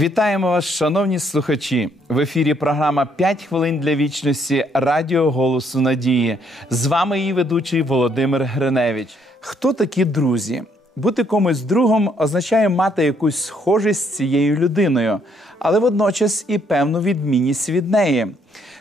Вітаємо вас, шановні слухачі. В ефірі програма «5 хвилин для вічності Радіо Голосу Надії. З вами її ведучий Володимир Гриневич. Хто такі друзі? Бути комусь другом означає мати якусь схожість з цією людиною, але водночас і певну відмінність від неї.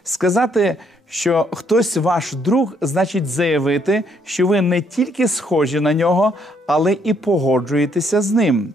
Сказати, що хтось ваш друг, значить заявити, що ви не тільки схожі на нього, але і погоджуєтеся з ним.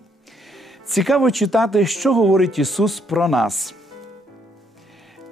Цікаво читати, що говорить Ісус про нас.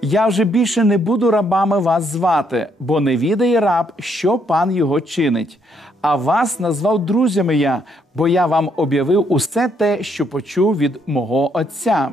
Я вже більше не буду рабами вас звати, бо не відає раб, що пан його чинить. А вас назвав друзями я, бо я вам об'явив усе те, що почув від мого Отця.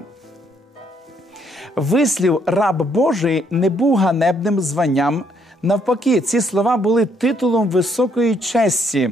Вислів раб Божий не був ганебним званням. Навпаки, ці слова були титулом високої честі.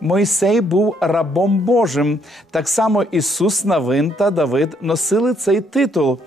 Мойсей був рабом Божим. Так само Ісус Навин та Давид носили цей титул.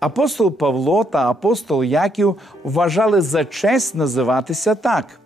Апостол Павло та апостол Яків вважали за честь називатися так.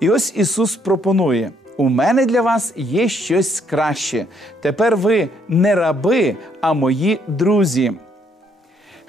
І ось Ісус пропонує: у мене для вас є щось краще. Тепер ви не раби, а мої друзі.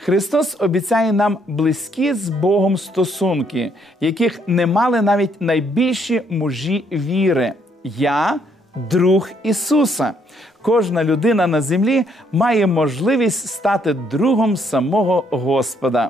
Христос обіцяє нам близькі з Богом стосунки, яких не мали навіть найбільші мужі віри. Я друг Ісуса. Кожна людина на землі має можливість стати другом самого Господа.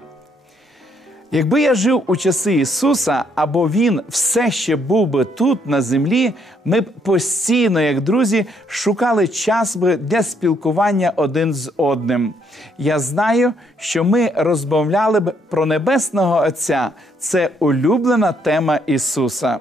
Якби я жив у часи Ісуса, або Він все ще був би тут на землі, ми б постійно, як друзі, шукали час би для спілкування один з одним. Я знаю, що ми розмовляли б про Небесного Отця. Це улюблена тема Ісуса.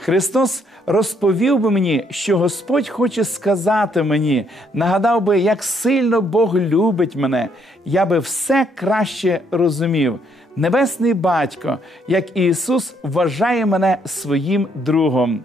Христос розповів би мені, що Господь хоче сказати мені, нагадав би, як сильно Бог любить мене, я би все краще розумів. Небесний Батько, як Ісус, вважає мене своїм другом.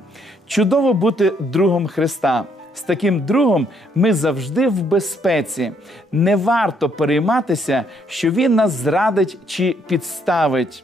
Чудово бути другом Христа. З таким другом ми завжди в безпеці. Не варто перейматися, що Він нас зрадить чи підставить.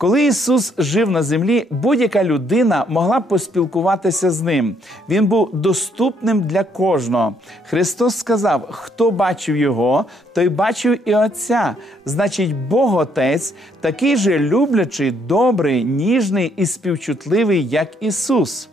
Коли Ісус жив на землі, будь-яка людина могла поспілкуватися з ним. Він був доступним для кожного. Христос сказав: хто бачив Його, той бачив і Отця. Значить, Бог Отець такий же люблячий, добрий, ніжний і співчутливий, як Ісус.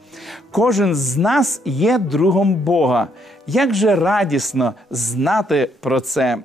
Кожен з нас є другом Бога. Як же радісно знати про це!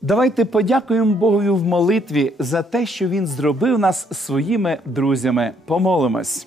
Давайте подякуємо Богові в молитві за те, що Він зробив нас своїми друзями. Помолимось.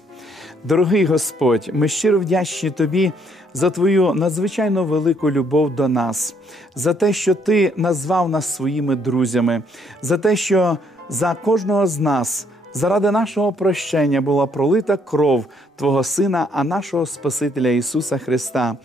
Дорогий Господь, ми щиро вдячні Тобі за Твою надзвичайно велику любов до нас, за те, що Ти назвав нас своїми друзями, за те, що за кожного з нас. Заради нашого прощення була пролита кров Твого Сина, а нашого Спасителя Ісуса Христа.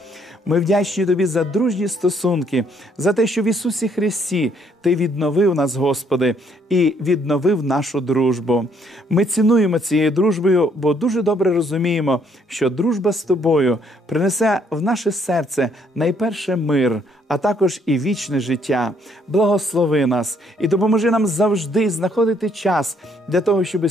Ми вдячні Тобі за дружні стосунки, за те, що в Ісусі Христі Ти відновив нас, Господи, і відновив нашу дружбу. Ми цінуємо цією дружбою, бо дуже добре розуміємо, що дружба з тобою принесе в наше серце найперше мир, а також і вічне життя. Благослови нас і допоможи нам завжди знаходити час для того, щоб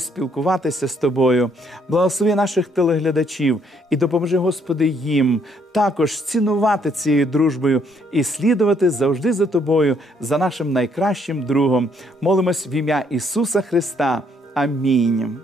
спілкуватися з тобою. Благослови наших телеглядачів і допоможи, Господи, їм також цінувати цією дружбою і слідувати завжди за тобою, за нашим найкращим другом. Молимось в ім'я Ісуса Христа. Амінь.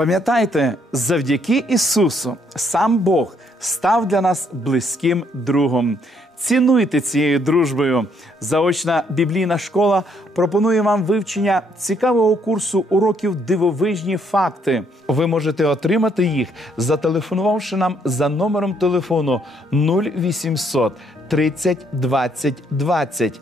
Пам'ятайте, завдяки Ісусу сам Бог став для нас близьким другом. Цінуйте цією дружбою. Заочна біблійна школа пропонує вам вивчення цікавого курсу уроків дивовижні факти. Ви можете отримати їх, зателефонувавши нам за номером телефону 0800 30 20 20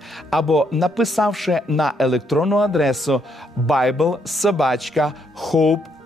або написавши на електронну адресу biblesobachka.hope.ua.